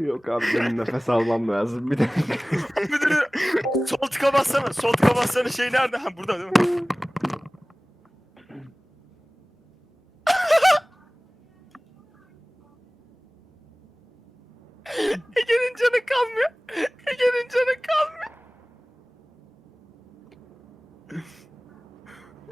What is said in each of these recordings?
Yok abi benim nefes almam lazım bir dakika. Müdürüm sol tıka bassana. Sol tıka bassana şey nerede? Ha burada değil mi? Ege'nin canı kalmıyor. Ege'nin canı kalmıyor.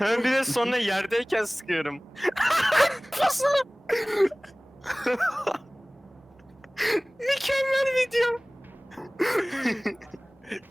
Ben bir de sonra yerdeyken sıkıyorum. Mükemmel video.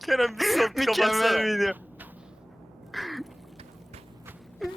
Kerem bir sol tıka Mükemmel video.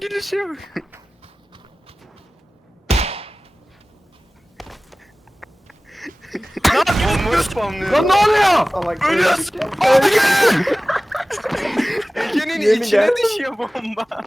Gülüşe bak. Ne yapıyorsun? Bomba spamlıyor. Lan ne oluyor? Salak. Ölüyorsun. Ege'nin Yeni içine geldi. düşüyor bomba.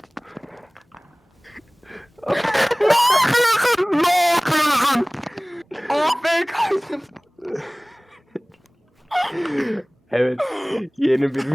Oh be kaydım. Evet. Yeni bir